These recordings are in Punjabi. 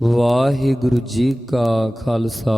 ਵਾਹਿਗੁਰੂ ਜੀ ਕਾ ਖਾਲਸਾ,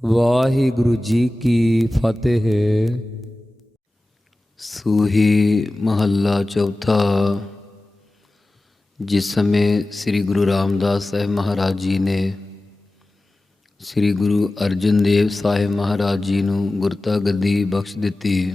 ਵਾਹਿਗੁਰੂ ਜੀ ਕੀ ਫਤਿਹ। ਸੂਹੀ ਮਹੱਲਾ ਚੌਥਾ, ਜਿਸ ਸਮੇਂ ਸ੍ਰੀ ਗੁਰੂ ਰਾਮਦਾਸ ਸਾਹਿਬ ਮਹਾਰਾਜ ਜੀ ਨੇ ਸ੍ਰੀ ਗੁਰੂ ਅਰਜਨ ਦੇਵ ਸਾਹਿਬ ਮਹਾਰਾਜ ਜੀ ਨੂੰ ਗੁਰਤਾ ਗੱਦੀ ਬਖਸ਼ ਦਿੱਤੀ,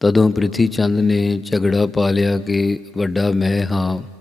ਤਦੋਂ ਪ੍ਰਿਥੀ ਚੰਦ ਨੇ ਝਗੜਾ ਪਾ ਲਿਆ ਕਿ ਵੱਡਾ ਮੈਂ ਹਾਂ।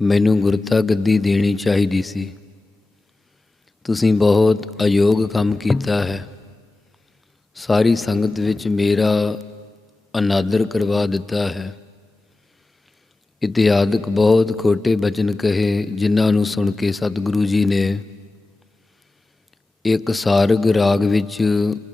ਮੈਨੂੰ ਗੁਰਤਾ ਗੱਦੀ ਦੇਣੀ ਚਾਹੀਦੀ ਸੀ। ਤੁਸੀਂ ਬਹੁਤ ਅਯੋਗ ਕੰਮ ਕੀਤਾ ਹੈ। ਸਾਰੀ ਸੰਗਤ ਵਿੱਚ ਮੇਰਾ ਅਨਾਦਰ ਕਰਵਾ ਦਿੱਤਾ ਹੈ। ਇਤਿਹਾਦਕ ਬਹੁਤ ਖੋਟੇ ਬਚਨ ਕਹੇ ਜਿਨ੍ਹਾਂ ਨੂੰ ਸੁਣ ਕੇ ਸਤਿਗੁਰੂ ਜੀ ਨੇ, ਇੱਕ ਸਾਰਗ ਰਾਗ ਵਿੱਚ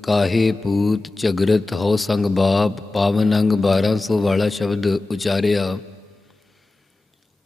ਕਾਹੇ ਪੂਤ ਝਗਰਤ ਹੋ ਸੰਗ ਬਾਪ, ਪਾਵਨ ਅੰਗ 1200 ਵਾਲਾ ਸ਼ਬਦ ਉਚਾਰਿਆ।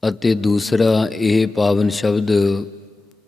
ਅਤੇ ਦੂਸਰਾ ਇਹ ਪਾਵਨ ਸ਼ਬਦ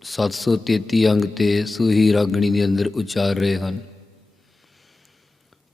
733 ਅੰਗ ਤੇ ਸੂਹੀ ਰਾਗਣੀ ਦੇ ਅੰਦਰ ਉਚਾਰ ਰਹੇ ਹਨ।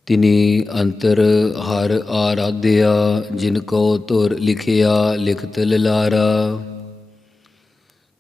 ਤਿਨੀ ਅੰਤਰ ਹਰ ਆਰਾਧਿਆ, ਜਿਨ ਕੋ ਧੁਰ ਲਿਖਿਆ, ਲਿਖਤ ਲਲਾਰਾ।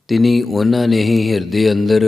ਤਿਨੀ ਉਹਨਾਂ ਨੇ ਹੀ ਹਿਰਦੇ ਅੰਦਰ,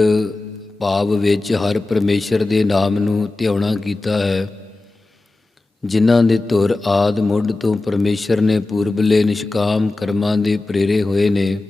ਭਾਵ ਵਿੱਚ ਹਰ ਪਰਮੇਸ਼ਰ ਦੇ ਨਾਮ ਨੂੰ ਧਿਆਉਣਾ ਕੀਤਾ ਹੈ। ਜਿਨ੍ਹਾਂ ਦੇ ਧੁਰ ਆਦ ਮੁੱਢ ਤੋਂ ਪਰਮੇਸ਼ਰ ਨੇ ਪੂਰਬਲੇ ਨਿਸ਼ਕਾਮ ਕਰਮਾਂ ਦੇ ਪ੍ਰੇਰੇ ਹੋਏ ਨੇ।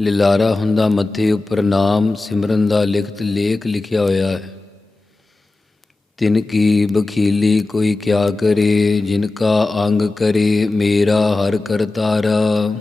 ਲਿਲਾਰਾ ਹੁੰਦਾ ਮੱਥੇ ਉੱਪਰ ਨਾਮ ਸਿਮਰਨ ਦਾ ਲਿਖਤ ਲੇਖ ਲਿਖਿਆ ਹੋਇਆ ਹੈ। ਤਿਨ ਕੀ ਬਖੀਲੀ ਕੋਈ ਕਿਆ ਕਰੇ, ਜਿਨ ਕਾ ਅੰਗ ਕਰੇ, ਮੇਰਾ ਹਰ ਕਰਤਾਰਾ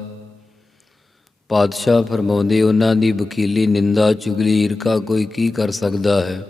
ਪਾਤਸ਼ਾਹ ਫਰਮਾਉਂਦੇ, ਉਹਨਾਂ ਦੀ ਵਕੀਲੀ ਨਿੰਦਾ, ਚੁਗਲੀ, ਈਰਖਾ ਕੋਈ ਕੀ ਕਰ ਸਕਦਾ ਹੈ?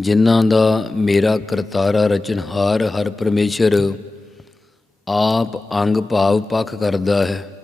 ਜਿਨ੍ਹਾਂ ਦਾ ਮੇਰਾ ਕਰਤਾਰਾ ਰਚਨਹਾਰ ਹਰ ਪਰਮੇਸ਼ਰ ਆਪ ਅੰਗ ਭਾਵ ਪੱਖ ਕਰਦਾ ਹੈ।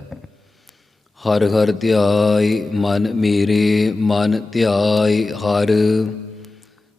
ਹਰ ਹਰ ਧਿਆਈ ਮਨ ਮੇਰੇ, ਮਨ ਧਿਆਈ ਹਰ।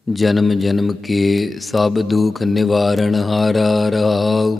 ਜਨਮ ਜਨਮ ਕੇ ਸਭ ਦੁਖ ਨਿਵਾਰਣ ਹਾਰਾ ਰਹਾਉ।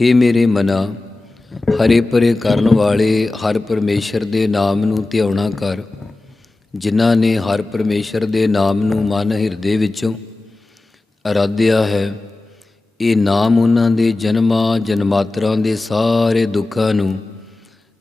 हे ਮੇਰੇ ਮਨਾ, ਹਰੇ ਪਰੇ ਕਰਨ ਵਾਲੇ ਹਰ ਪਰਮੇਸ਼ਰ ਦੇ ਨਾਮ ਨੂੰ ਧਿਆਉਣਾ ਕਰ। ਜਿਨ੍ਹਾਂ ਨੇ ਹਰ ਪਰਮੇਸ਼ਰ ਦੇ ਨਾਮ ਨੂੰ ਮਨ ਹਿਰਦੇ ਵਿੱਚੋਂ ਅਰਾਧਿਆ ਹੈ, ਇਹ ਨਾਮ ਉਹਨਾਂ ਦੇ ਜਨਮਾਂ, ਜਨਮਾਤਰਾਂ ਦੇ ਸਾਰੇ ਦੁੱਖਾਂ ਨੂੰ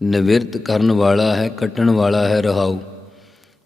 ਨਿਵਰਤ ਕਰਨ ਵਾਲਾ ਹੈ, ਕੱਟਣ ਵਾਲਾ ਹੈ, ਰਹਾਉ।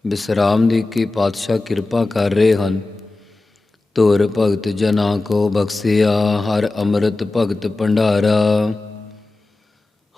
ਵਿਸਰਾਮ ਦੇ ਕੇ ਪਾਤਸ਼ਾਹ ਕਿਰਪਾ ਕਰ ਰਹੇ ਹਨ। ਧੁਰ ਭਗਤ ਜਨਾ ਕੋ ਬਖਸਿਆ, ਹਰ ਅੰਮ੍ਰਿਤ ਭਗਤ ਭੰਡਾਰਾ।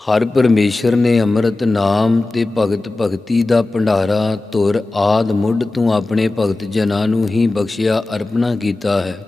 ਹਰ ਪਰਮੇਸ਼ਰ ਨੇ ਅੰਮ੍ਰਿਤ ਨਾਮ ਤੇ ਭਗਤ ਭਗਤੀ ਦਾ ਭੰਡਾਰਾ ਤੁਰ ਆਦ ਮੁੱਢ ਤੋਂ ਆਪਣੇ ਭਗਤ ਜਨਾਂ ਨੂੰ ਹੀ ਬਖਸ਼ਿਆ, ਅਰਪਣਾ ਕੀਤਾ ਹੈ।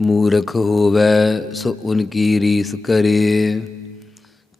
ਮੂਰਖ ਹੋਵੇ, ਸੋ ਉਨਕੀ ਰੀਸ ਕਰੇ।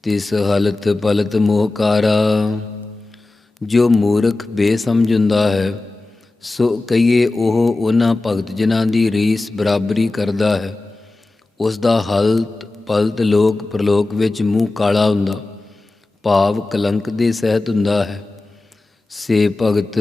ਤਿਸ ਹਲਤ ਪਲਤ ਮੋਹਕਾਰਾ ਜੋ ਮੂਰਖ ਬੇਸਮਝ ਹੁੰਦਾ ਹੈ, ਸੋ ਕਹੀਏ ਉਹ ਉਹਨਾਂ ਭਗਤ ਜਨਾਂ ਦੀ ਰੀਸ ਬਰਾਬਰੀ ਕਰਦਾ ਹੈ। ਉਸ ਦਾ ਹਲਤ ਪਲਤ ਲੋਕ ਪ੍ਰਲੋਕ ਵਿੱਚ ਮੂੰਹ ਕਾਲਾ ਹੁੰਦਾ, ਭਾਵ ਕਲੰਕ ਦੇ ਸਹਿਤ ਹੁੰਦਾ ਹੈ। ਸੇ ਭਗਤ,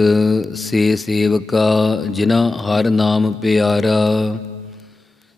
ਸੇ ਸੇਵਕਾ, ਜਿਨ੍ਹਾਂ ਹਰ ਨਾਮ ਪਿਆਰਾ,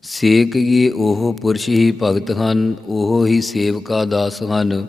ਸੇਕ ਕਹੀਏ ਉਹ ਪੁਰਸ਼ ਹੀ ਭਗਤ ਹਨ, ਉਹ ਹੀ ਸੇਵਕਾ ਦਾਸ ਹਨ,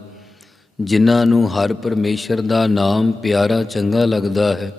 ਜਿਨ੍ਹਾਂ ਨੂੰ ਹਰ ਪਰਮੇਸ਼ਰ ਦਾ ਨਾਮ ਪਿਆਰਾ ਚੰਗਾ ਲੱਗਦਾ ਹੈ।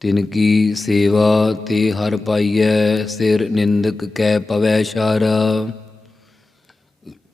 ਤਿਨ ਕੀ ਸੇਵਾ ਤੇ ਹਰ ਪਾਈਐ, ਸਿਰ ਨਿੰਦਕ ਕੈ ਪਵੈ ਸ਼ਾਰਾ।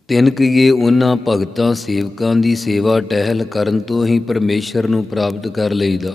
ਤਿਨ ਕੀਏ ਉਹਨਾਂ ਭਗਤਾਂ ਸੇਵਕਾਂ ਦੀ ਸੇਵਾ ਟਹਿਲ ਕਰਨ ਤੋਂ ਹੀ ਪਰਮੇਸ਼ਰ ਨੂੰ ਪ੍ਰਾਪਤ ਕਰ ਲਈਦਾ।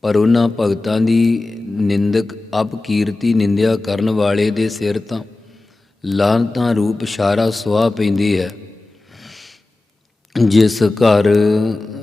ਪਰ ਉਹਨਾਂ ਭਗਤਾਂ ਦੀ ਨਿੰਦਕ, ਅਪਕੀਰਤੀ, ਨਿੰਦਿਆ ਕਰਨ ਵਾਲੇ ਦੇ ਸਿਰ ਤਾਂ ਲਾਂਤਾਂ ਰੂਪ ਇਸ਼ਾਰਾ ਸੁਆਹ ਪੈਂਦੀ ਹੈ। ਜਿਸ ਘਰ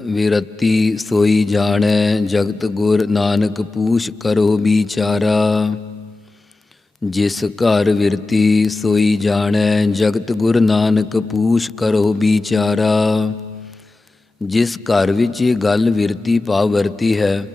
ਵਿਰਤੀ ਸੋਈ ਜਾਣੈ, ਜਗਤ ਗੁਰ ਨਾਨਕ ਪੂਛ ਕਰੋ ਵਿਚਾਰਾ। ਜਿਸ ਘਰ ਵਿਰਤੀ ਸੋਈ ਜਾਣੈ, ਜਗਤ ਗੁਰ ਨਾਨਕ ਪੂਛ ਕਰੋ ਵਿਚਾਰਾ। ਜਿਸ ਘਰ ਵਿੱਚ ਇਹ ਗੱਲ ਵਿਰਤੀ ਭਾਵ ਵਰਤੀ ਹੈ,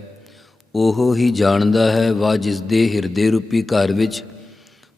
ਉਹ ਹੀ ਜਾਣਦਾ ਹੈ ਵਾ ਜਿਸ ਦੇ ਹਿਰਦੇ ਰੂਪੀ ਘਰ ਵਿੱਚ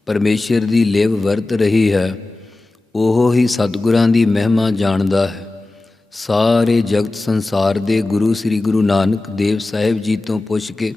ਪਰਮੇਸ਼ਰ ਦੀ ਲੇਵ ਵਰਤ ਰਹੀ ਹੈ, ਉਹ ਹੀ ਸਤਿਗੁਰਾਂ ਦੀ ਮਹਿਮਾ ਜਾਣਦਾ ਹੈ। ਸਾਰੇ ਜਗਤ ਸੰਸਾਰ ਦੇ ਗੁਰੂ ਸ੍ਰੀ ਗੁਰੂ ਨਾਨਕ ਦੇਵ ਸਾਹਿਬ ਜੀ ਤੋਂ ਪੁੱਛ ਕੇ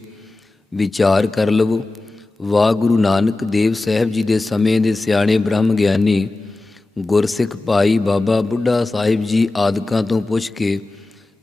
ਵਿਚਾਰ ਕਰ ਲਵੋ। ਵਾ ਗੁਰੂ ਨਾਨਕ ਦੇਵ ਸਾਹਿਬ ਜੀ ਦੇ ਸਮੇਂ ਦੇ ਸਿਆਣੇ ਬ੍ਰਹਮ ਗਿਆਨੀ ਗੁਰਸਿੱਖ ਭਾਈ ਬਾਬਾ ਬੁੱਢਾ ਸਾਹਿਬ ਜੀ ਆਦਿਕਾਂ ਤੋਂ ਪੁੱਛ ਕੇ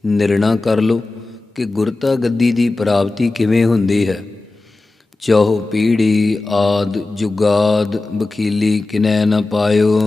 ਨਿਰਣਾ ਕਰ ਲਓ ਕਿ ਗੁਰਤਾ ਗੱਦੀ ਦੀ ਪ੍ਰਾਪਤੀ ਕਿਵੇਂ ਹੁੰਦੀ ਹੈ। ਚਹੁ ਪੀੜੀ ਆਦ ਜੁਗਾਦ ਬਖੀਲੀ ਕਿਨੈ ਨ ਪਾਇਓ।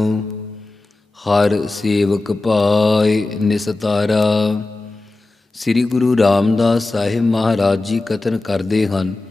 ਹਰ ਸੇਵਕ ਪਾਏ ਨਿਸਤਾਰਾ। ਸ੍ਰੀ ਗੁਰੂ ਰਾਮਦਾਸ ਸਾਹਿਬ ਮਹਾਰਾਜ ਜੀ ਕਥਨ ਕਰਦੇ ਹਨ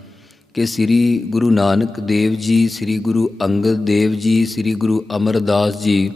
ਕਿ ਸ੍ਰੀ ਗੁਰੂ ਨਾਨਕ ਦੇਵ ਜੀ, ਸ੍ਰੀ ਗੁਰੂ ਅੰਗਦ ਦੇਵ ਜੀ, ਸ੍ਰੀ ਗੁਰੂ ਅਮਰਦਾਸ ਜੀ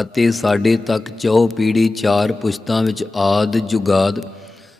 ਅਤੇ ਸਾਡੇ ਤੱਕ ਚੌ ਪੀੜੀ ਚਾਰ ਪੁਸ਼ਤਾਂ ਵਿੱਚ ਆਦ ਜੁਗਾਦ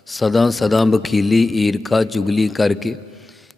ਸਦਾ ਸਦਾ ਬਖੀਲੀ ਈਰਖਾ ਚੁਗਲੀ ਕਰਕੇ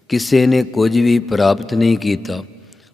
ਕਿਸੇ ਨੇ ਕੁਝ ਵੀ ਪ੍ਰਾਪਤ ਨਹੀਂ ਕੀਤਾ।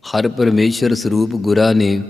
ਹਰ ਪਰਮੇਸ਼ਰ ਸਰੂਪ ਗੁਰਾਂ ਨੇ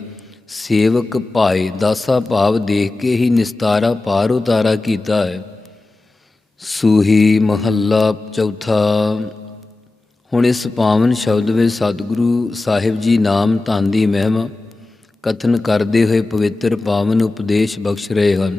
ਸੇਵਕ ਭਾਏ ਦਾਸਾ ਭਾਵ ਦੇਖ ਕੇ ਹੀ ਨਿਸਤਾਰਾ ਪਾਰ ਉਤਾਰਾ ਕੀਤਾ ਹੈ। ਸੂਹੀ ਮਹੱਲਾ ਚੌਥਾ ਹੁਣ ਇਸ ਪਾਵਨ ਸ਼ਬਦ ਵਿੱਚ ਸਤਿਗੁਰੂ ਸਾਹਿਬ ਜੀ ਨਾਮ ਧੰਨ ਦੀ ਮਹਿਮਾ, ਕਥਨ ਕਰਦੇ ਹੋਏ ਪਵਿੱਤਰ ਪਾਵਨ ਉਪਦੇਸ਼ ਬਖਸ਼ ਰਹੇ ਹਨ।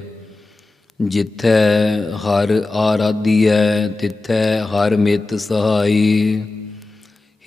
ਜਿੱਥੈ ਹਰ ਆਰਾਧੀਐ ਤਿੱਥੈ ਹਰ ਮਿਤ ਸਹਾਈ।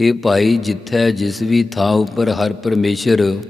हे ਭਾਈ, ਜਿੱਥੈ ਜਿਸ ਵੀ ਥਾਂ ਉੱਪਰ ਹਰ ਪਰਮੇਸ਼ਰ,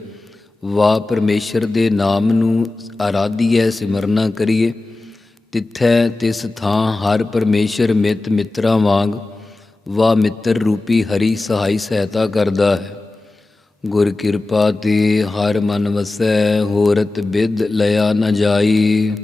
ਵਾ ਪਰਮੇਸ਼ਰ ਦੇ ਨਾਮ ਨੂੰ ਆਰਾਧੀਐ ਸਿਮਰਨਾ ਕਰੀਏ। ਤਿੱਥੈ ਤਿਸ ਥਾਂ ਹਰ ਪਰਮੇਸ਼ਰ ਮਿਤ ਮਿੱਤਰਾਂ ਵਾਂਗ ਵਾ ਮਿੱਤਰ ਰੂਪੀ ਹਰੀ ਸਹਾਈ ਸਹਾਇਤਾ ਕਰਦਾ ਹੈ। ਗੁਰ ਕਿਰਪਾ ਤੇ ਹਰ ਮਨ ਵਸੈ, ਹੋਰਤ ਬਿਦ ਲਿਆ ਨ ਜਾਈ।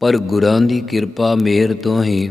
ਪਰ ਗੁਰਾਂ ਦੀ ਕਿਰਪਾ ਮੇਰ ਤੋਂ ਹੀ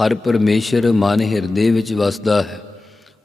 ਹਰ ਪਰਮੇਸ਼ਰ ਮਨ ਹਿਰਦੇ ਵਿੱਚ ਵਸਦਾ ਹੈ।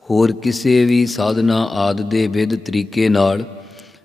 ਹੋਰ ਕਿਸੇ ਵੀ ਸਾਧਨਾ ਆਦ ਦੇ ਵਿਧ ਤਰੀਕੇ ਨਾਲ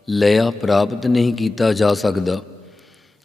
ਲਿਆ ਪ੍ਰਾਪਤ ਨਹੀਂ ਕੀਤਾ ਜਾ ਸਕਦਾ।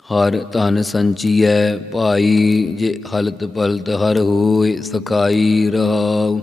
ਹਰ ਧਨ ਸੰਚੀਐ, ਭਾਈ ਜੇ ਹਲਤ ਪਲਤ ਹਰ ਹੋਏ ਸਕਾਈ ਰਹਾਉ।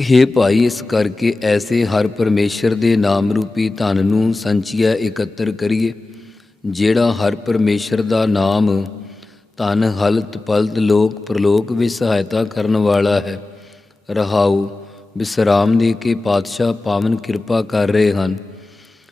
हे ਭਾਈ, ਇਸ ਕਰਕੇ ਐਸੇ ਹਰ ਪਰਮੇਸ਼ਰ ਦੇ ਨਾਮ ਰੂਪੀ ਧਨ ਨੂੰ ਸੰਚੀਐ ਇਕੱਤਰ ਕਰੀਏ, ਜਿਹੜਾ ਹਰ ਪਰਮੇਸ਼ਰ ਦਾ ਨਾਮ ਧਨ, ਹਲਤ ਪਲਤ, ਲੋਕ ਪ੍ਰਲੋਕ ਵਿੱਚ ਸਹਾਇਤਾ ਕਰਨ ਵਾਲਾ ਹੈ। ਰਹਾਉ ਵਿਸਰਾਮ ਦੇ ਕੇ ਪਾਤਸ਼ਾਹ ਪਾਵਨ ਕਿਰਪਾ ਕਰ ਰਹੇ ਹਨ।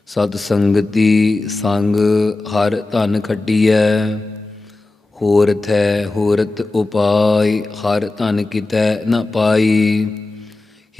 ਸਤ ਸੰਗਤੀ ਸੰਗ ਹਰ ਧਨ ਖੱਟੀਐ ਹੋਰਥ ਹੈ ਹੋਰਤ ਉਪਾਇ, ਹਰ ਧਨ ਕਿਤੈ ਨ ਪਾਈ।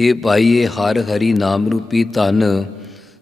ਹੇ ਭਾਈ ਇਹ ਹਰ ਹਰੀ ਨਾਮ ਰੂਪੀ ਧਨ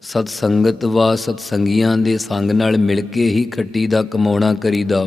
ਸਤ ਸੰਗਤ ਵਾ ਸਤ ਸੰਗੀਆਂ ਦੇ ਸੰਗ ਨਾਲ ਮਿਲ ਕੇ ਹੀ ਖੱਟੀ ਦਾ ਕਮਾਉਣਾ ਕਰੀਦਾ।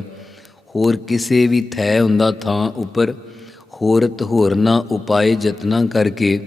ਹੋਰ ਕਿਸੇ ਵੀ ਥੈ ਹੁੰਦਾ ਥਾਂ ਉੱਪਰ, ਹੋਰਤ ਹੋਰਨਾ ਉਪਾਏ ਯਤਨਾ ਕਰਕੇ।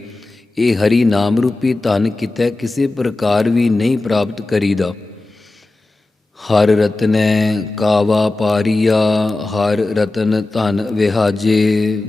ਇਹ ਹਰੀ ਨਾਮ ਰੂਪੀ ਧਨ ਕਿਤੇ ਕਿਸੇ ਪ੍ਰਕਾਰ ਵੀ ਨਹੀਂ ਪ੍ਰਾਪਤ ਕਰੀਦਾ। ਹਰ ਰਤਨੈ ਕਾਵਾ ਪਾਰੀਆ, ਹਰ ਰਤਨ ਧਨ ਵਿਹਾਜੇ,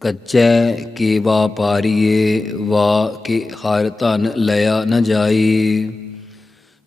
ਕੱਚੈ ਕੇ ਵਾਪਾਰੀਏ ਵਾ ਕੇ ਹਰ ਧਨ ਲਿਆ ਨ ਜਾਈ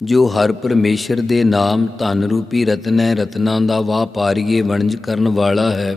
ਜੋ ਹਰ ਪਰਮੇਸ਼ਰ ਦੇ ਨਾਮ ਧਨ ਰੂਪੀ ਰਤਨੈ ਰਤਨਾਂ ਦਾ ਵਾਪਾਰੀਏ ਵਣਜ ਕਰਨ ਵਾਲਾ ਹੈ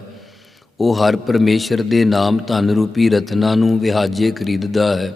ਉਹ ਹਰ ਪਰਮੇਸ਼ਰ ਦੇ ਨਾਮ ਧਨ ਰੂਪੀ ਰਤਨਾਂ ਨੂੰ ਵਿਹਾਜੇ ਖਰੀਦਦਾ ਹੈ,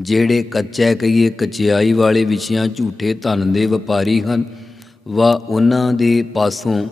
ਜਿਹੜੇ ਕੱਚੈ ਕਹੀਏ ਕਚਿਆਈ ਵਾਲੇ ਵਿਸ਼ਿਆਂ ਝੂਠੇ ਧਨ ਦੇ ਵਪਾਰੀ ਹਨ। ਵਾ ਉਹਨਾਂ ਦੇ ਪਾਸੋਂ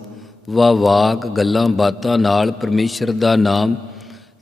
ਵਾ ਵਾਕ ਗੱਲਾਂ ਬਾਤਾਂ ਨਾਲ ਪਰਮੇਸ਼ਰ ਦਾ ਨਾਮ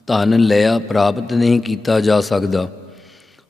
ਧਨ ਲਿਆ ਪ੍ਰਾਪਤ ਨਹੀਂ ਕੀਤਾ ਜਾ ਸਕਦਾ।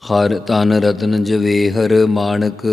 ਹਰ ਧਨ ਰਤਨ ਜਵੇਹਰ ਮਾਣਕ,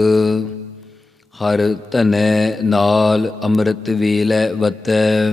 ਹਰ ਧਨੈ ਨਾਲ ਅੰਮ੍ਰਿਤ ਵੇਲੇ ਵਤੈ।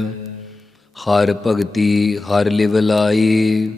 ਹਰ ਭਗਤੀ, ਹਰ ਲਿਵ ਲਾਈ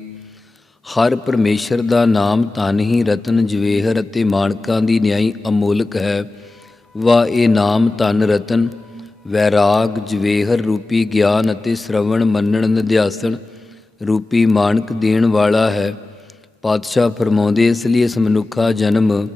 ਹਰ ਪਰਮੇਸ਼ਰ ਦਾ ਨਾਮ ਧਨ ਹੀ ਰਤਨ ਜਵੇਹਰ ਅਤੇ ਮਾਣਕਾਂ ਦੀ ਨਿਆਈ ਅਮੋਲਕ ਹੈ। ਵਾ ਇਹ ਨਾਮ ਧਨ ਰਤਨ, ਵੈਰਾਗ ਜਵੇਹਰ ਰੂਪੀ ਗਿਆਨ ਅਤੇ ਸ਼ਰਵਣ ਮੰਨਣ ਨਿਧਿਆਸਣ ਰੂਪੀ ਮਾਨਕ ਦੇਣ ਵਾਲਾ ਹੈ। ਪਾਤਸ਼ਾਹ ਫਰਮਾਉਂਦੇ, ਇਸ ਲਈ ਇਸ ਮਨੁੱਖਾ ਜਨਮ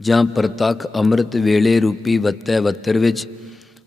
ਜਾਂ ਪ੍ਰਤੱਖ ਅੰਮ੍ਰਿਤ ਵੇਲੇ ਰੂਪੀ ਵੱਤੈ ਵੱਤਰ ਵਿੱਚ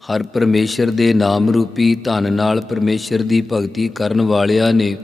ਹਰ ਪਰਮੇਸ਼ਰ ਦੇ ਨਾਮ ਰੂਪੀ ਧਨ ਨਾਲ ਪਰਮੇਸ਼ਰ ਦੀ ਭਗਤੀ ਕਰਨ ਵਾਲਿਆਂ ਨੇ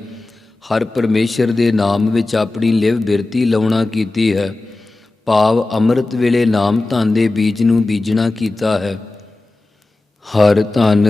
ਹਰ ਪਰਮੇਸ਼ਰ ਦੇ ਨਾਮ ਵਿੱਚ ਆਪਣੀ ਲਿਵ ਬਿਰਤੀ ਲਾਉਣਾ ਕੀਤੀ ਹੈ। ਭਾਵ ਅੰਮ੍ਰਿਤ ਵੇਲੇ ਨਾਮ ਧਨ ਦੇ ਬੀਜ ਨੂੰ ਬੀਜਣਾ ਕੀਤਾ ਹੈ। ਹਰ ਧਨ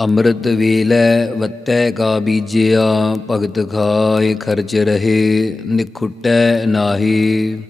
ਅੰਮ੍ਰਿਤ ਵੇਲੇ ਵੱਤੈ ਕਾ ਬੀਜਿਆ, ਭਗਤ ਖਾਏ ਖਰਚ ਰਹੇ, ਨਿਖੁਟੈ ਨਾਹੀ।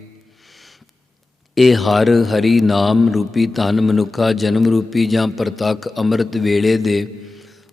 ਇਹ ਹਰ ਹਰੀ ਨਾਮ ਰੂਪੀ ਧਨ ਮਨੁੱਖਾ ਜਨਮ ਰੂਪੀ ਜਾਂ ਪ੍ਰਤੱਖ ਅੰਮ੍ਰਿਤ ਵੇਲੇ ਦੇ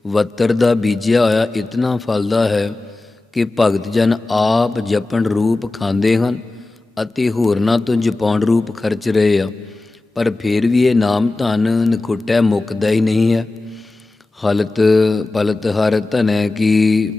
ਵਤਰ ਦਾ ਬੀਜਿਆ ਹੋਇਆ ਇਤਨਾ ਫਲਦਾ ਹੈ ਕਿ ਭਗਤ ਜਨ ਆਪ ਜਪਣ ਰੂਪ ਖਾਂਦੇ ਹਨ ਅਤੇ ਹੋਰਨਾਂ ਤੋਂ ਜਪਾਉਣ ਰੂਪ ਖਰਚ ਰਹੇ ਆ। ਪਰ ਫਿਰ ਵੀ ਇਹ ਨਾਮ ਧਨ ਨਖੁੱਟੈ ਮੁੱਕਦਾ ਹੀ ਨਹੀਂ ਹੈ। ਹਲਤ ਪਲਤ ਹਰ ਧਨੈ ਕੀ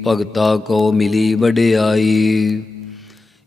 ਭਗਤਾ ਕੋ ਮਿਲੀ ਵਡਿਆਈ।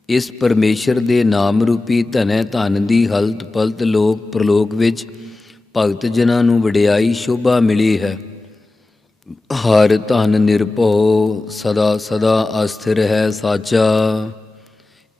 ਇਸ ਪਰਮੇਸ਼ਰ ਦੇ ਨਾਮ ਰੂਪੀ ਧਨੈ ਧਨ ਦੀ ਹਲਤ ਪਲਤ ਲੋਕ ਪ੍ਰਲੋਕ ਵਿੱਚ ਭਗਤ ਜਨਾਂ ਨੂੰ ਵਡਿਆਈ ਸ਼ੋਭਾ ਮਿਲੀ ਹੈ। ਹਰ ਧਨ ਨਿਰਭਉ ਸਦਾ ਸਦਾ ਅਸਥਿਰ ਹੈ ਸਾਚਾ।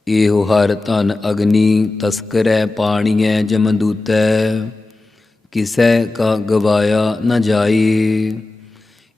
ਇਹੋ ਹਰ ਧਨ ਅਗਨੀ ਤਸਕਰੈ ਪਾਣੀਐ ਜਮਦੂਤੈ ਕਿਸੈ ਕਾ ਗਵਾਇਆ ਨ ਜਾਏ।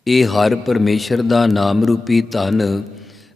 ਇਹ ਹਰ ਪਰਮੇਸ਼ਰ ਦਾ ਨਾਮ ਰੂਪੀ ਧਨ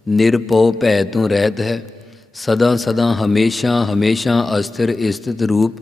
ਨਿਰਭਉ ਭੈ ਤੋਂ ਰਹਿਤ ਹੈ। ਸਦਾ ਸਦਾ ਹਮੇਸ਼ਾ ਹਮੇਸ਼ਾ ਅਸਥਿਰ ਸਥਿਤ ਰੂਪ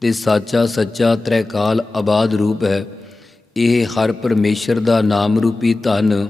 ਤੇ ਸਾਚਾ ਸੱਚਾ ਤ੍ਰੈਕਾਲ ਆਬਾਦ ਰੂਪ ਹੈ। ਇਹ ਹਰ ਪਰਮੇਸ਼ਰ ਦਾ ਨਾਮ ਰੂਪੀ ਧਨ,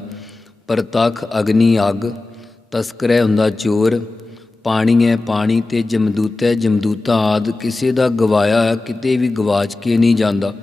ਪ੍ਰਤੱਖ ਅਗਨੀ ਅੱਗ, ਤਸਕਰੈ ਹੁੰਦਾ ਚੋਰ ਪਾਣੀ ਹੈ ਪਾਣੀ ਤੇ ਜਮਦੂਤ ਹੈ ਜਮਦੂਤਾ ਆਦ ਕਿਸੇ ਦਾ ਗਵਾਇਆ ਕਿਤੇ ਵੀ ਗਵਾਚ ਕੇ ਨਹੀਂ ਜਾਂਦਾ।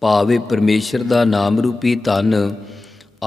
ਭਾਵੇਂ ਪਰਮੇਸ਼ਰ ਦਾ ਨਾਮ ਰੂਪੀ ਧਨ,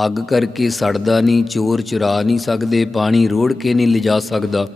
ਅੱਗ ਕਰਕੇ ਸੜਦਾ ਨਹੀਂ, ਚੋਰ ਚੁਰਾ ਨਹੀਂ ਸਕਦੇ, ਪਾਣੀ ਰੋੜ ਕੇ ਨਹੀਂ ਲਿਜਾ ਸਕਦਾ।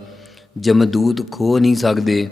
ਜਮਦੂਤ ਖੋ ਨਹੀਂ ਸਕਦੇ।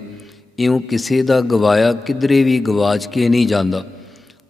ਇਉਂ ਕਿਸੇ ਦਾ ਗਵਾਇਆ ਕਿਧਰੇ ਵੀ ਗਵਾਚ ਕੇ ਨਹੀਂ ਜਾਂਦਾ।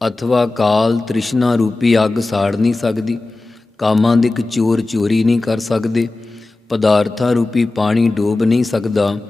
ਅਥਵਾ ਕਾਲ ਤ੍ਰਿਸ਼ਨਾ ਰੂਪੀ ਅੱਗ ਸਾੜ ਨਹੀਂ ਸਕਦੀ। ਕਾਮਾਂ ਦੇ ਚੋਰ ਚੋਰੀ ਨਹੀਂ ਕਰ ਸਕਦੇ। ਪਦਾਰਥਾਂ ਰੂਪੀ ਪਾਣੀ ਡੋਬ ਨਹੀਂ ਸਕਦਾ।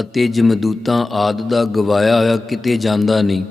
ਅਤੇ ਜਮਦੂਤਾਂ ਆਦ ਦਾ ਗਵਾਇਆ ਹੋਇਆ ਕਿਤੇ ਜਾਂਦਾ ਨਹੀਂ।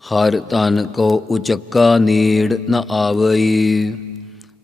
ਹਰ ਤਨ ਕੋ ਉਚੱਕਾ ਨੇੜ ਨ ਆਵਈ।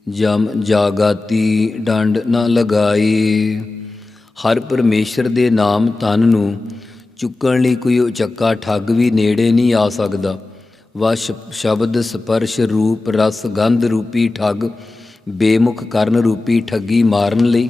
ਜਮ ਜਾਗਾਤੀ ਡੰਡ ਨ ਲਗਾਈ। ਹਰ ਪਰਮੇਸ਼ਰ ਦੇ ਨਾਮ ਤਨ ਨੂੰ ਚੁੱਕਣ ਲਈ ਕੋਈ ਉਚੱਕਾ ਠੱਗ ਵੀ ਨੇੜੇ ਨਹੀਂ ਆ ਸਕਦਾ। ਵਾ ਸ਼ਬਦ ਸਪਰਸ਼ ਰੂਪ ਰਸ ਗੰਧ ਰੂਪੀ ਠੱਗ ਬੇਮੁਖ ਕਰਨ ਰੂਪੀ ਠੱਗੀ ਮਾਰਨ ਲਈ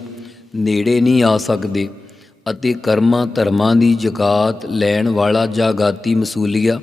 ਨੇੜੇ ਨਹੀਂ ਆ ਸਕਦੇ ਅਤੇ ਕਰਮਾਂ ਧਰਮਾਂ ਦੀ ਜਕਾਤ ਲੈਣ ਵਾਲਾ ਜਾਗਾਤੀ ਮਸੂਲੀਆ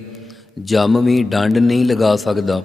ਜਮ ਵੀ ਡੰਡ ਨਹੀਂ ਲਗਾ ਸਕਦਾ।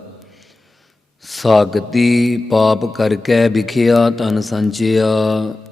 ਸਾਗਤੀ ਪਾਪ ਕਰਕੇ ਵਿਖਿਆ ਧਨ ਸੰਚਿਆ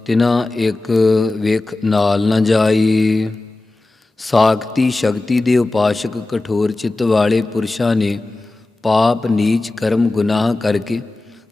ਤਿਨਾ ਇੱਕ ਵੇਖ ਨਾਲ ਨਾ ਜਾਈ। ਸਾਗਤੀ ਸ਼ਕਤੀ ਦੇ ਉਪਾਸ਼ਕ ਕਠੋਰ ਚਿੱਤ ਵਾਲੇ ਪੁਰਸ਼ਾਂ ਨੇ ਪਾਪ ਨੀਚ ਕਰਮ ਗੁਨਾਹ ਕਰਕੇ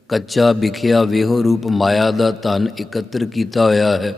ਕੱਚਾ ਵਿਖਿਆ ਵੇਹੋ ਰੂਪ ਮਾਇਆ ਦਾ ਧਨ ਇਕੱਤਰ ਕੀਤਾ ਹੋਇਆ ਹੈ,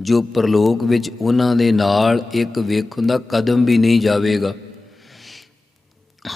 ਜੋ ਪ੍ਰਲੋਕ ਵਿੱਚ ਉਹਨਾਂ ਦੇ ਨਾਲ ਇੱਕ ਵੇਖਣ ਦਾ ਕਦਮ ਵੀ ਨਹੀਂ ਜਾਵੇਗਾ।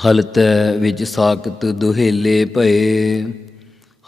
ਹਲਤ ਵਿੱਚ ਸਾਖਤ ਦੁਹੇਲੇ ਭਏ।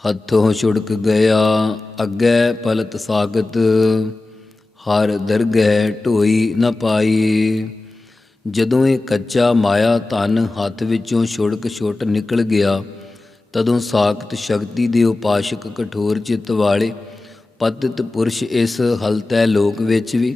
ਹੱਥੋਂ ਛੁੜਕ ਗਿਆ, ਅੱਗੇ ਪਲਤ ਸਾਗਤ, ਹਰ ਦਰਗਹਿ ਢੋਈ ਨ ਪਾਈ। ਜਦੋਂ ਇਹ ਕੱਚਾ ਮਾਇਆ ਧਨ ਹੱਥ ਵਿੱਚੋਂ ਛੁੜਕ ਛੁੱਟ ਨਿਕਲ ਗਿਆ, ਤਦੋਂ ਸਾਖਤ ਸ਼ਕਤੀ ਦੇ ਉਪਾਸ਼ਕ ਕਠੋਰ ਚਿੱਤ ਵਾਲੇ ਪਤਿਤ ਪੁਰਸ਼ ਇਸ ਹਲਤੈ ਲੋਕ ਵਿੱਚ ਵੀ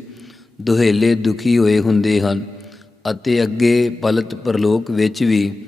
ਦੁਹੇਲੇ ਦੁਖੀ ਹੋਏ ਹੁੰਦੇ ਹਨ ਅਤੇ ਅੱਗੇ ਪਲਤ ਪਰਲੋਕ ਵਿੱਚ ਵੀ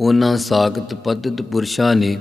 ਉਹਨਾਂ ਸਾਖਤ ਪਤਿਤ ਪੁਰਸ਼ਾਂ ਨੇ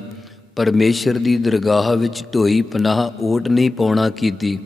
ਪਰਮੇਸ਼ਰ ਦੀ ਦਰਗਾਹ ਵਿੱਚ ਢੋਈ ਪਨਾਹ ਓਟ ਨਹੀਂ ਪਾਉਣਾ ਕੀਤੀ।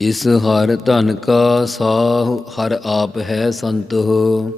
ਇਸ ਹਰ ਧਨ ਕਾ ਸਾਹ ਹਰ ਆਪ ਹੈ ਸੰਤ ਹੋ।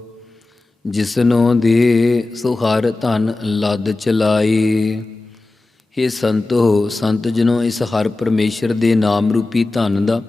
ਜਿਸਨੋ ਦੇ ਸੋ ਹਰ ਧਨ ਲੱਦ ਚਲਾਈ। हे ਹੋ, ਸੰਤ ਜਨੋ ਇਸ ਹਰ ਪਰਮੇਸ਼ਰ ਦੇ ਨਾਮ ਰੂਪੀ ਧਨ ਦਾ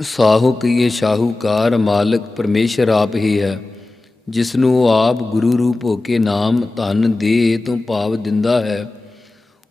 ਸਾਹੂ ਕੀਏ ਸ਼ਾਹੂਕਾਰ ਮਾਲਕ ਪਰਮੇਸ਼ਰ ਆਪ ਹੀ ਹੈ। ਜਿਸ ਨੂੰ ਉਹ ਆਪ ਗੁਰੂ ਰੂਪ ਹੋ ਕੇ ਨਾਮ ਧਨ ਦੇ ਤੋਂ ਭਾਵ ਦਿੰਦਾ ਹੈ,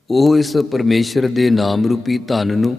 ਉਹ ਇਸ ਪਰਮੇਸ਼ਰ ਦੇ ਨਾਮ ਰੂਪੀ ਧਨ ਨੂੰ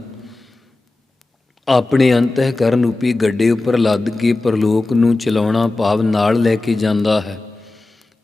ਆਪਣੇ ਅੰਤਹਿਕਰਨ ਰੂਪੀ ਗੱਡੇ ਉੱਪਰ ਲੱਦ ਕੇ ਪਰਲੋਕ ਨੂੰ ਚਲਾਉਣਾ ਭਾਵ ਨਾਲ ਲੈ ਕੇ ਜਾਂਦਾ ਹੈ।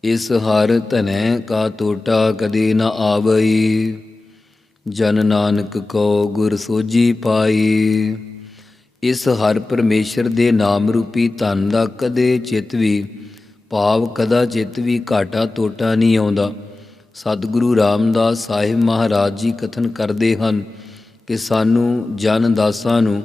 ਇਸ ਹਰ ਧਨੈ ਕਾ ਟੋਟਾ ਕਦੇ ਨਾ ਆਵਈ, ਜਨ ਨਾਨਕ ਕੋ ਗੁਰ ਸੋਜੀ ਪਾਈ। ਇਸ ਹਰ ਪਰਮੇਸ਼ਰ ਦੇ ਨਾਮ ਰੂਪੀ ਧਨ ਦਾ ਕਦੇ ਚਿਤ ਵੀ ਭਾਵ ਕਦਾ ਚਿਤ ਵੀ ਘਾਟਾ ਟੋਟਾ ਨਹੀਂ ਆਉਂਦਾ। ਸਤਿਗੁਰੂ ਰਾਮਦਾਸ ਸਾਹਿਬ ਮਹਾਰਾਜ ਜੀ ਕਥਨ ਕਰਦੇ ਹਨ ਕਿ ਸਾਨੂੰ ਜਨ ਦਾਸਾਂ ਨੂੰ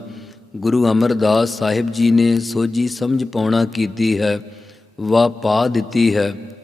ਗੁਰੂ ਅਮਰਦਾਸ ਸਾਹਿਬ ਜੀ ਨੇ ਸੋਝੀ ਸਮਝ ਪਾਉਣਾ ਕੀਤੀ ਹੈ ਵਾ ਪਾ ਦਿੱਤੀ ਹੈ।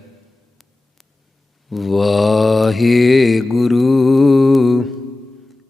ਵਾਹਿਗੁਰੂ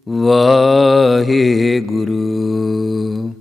ਵਾਹਿਗੁਰੂ ਵਾਹਿਗੁਰੂ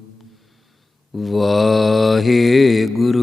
ਵਾਹਿਗੁਰੂ।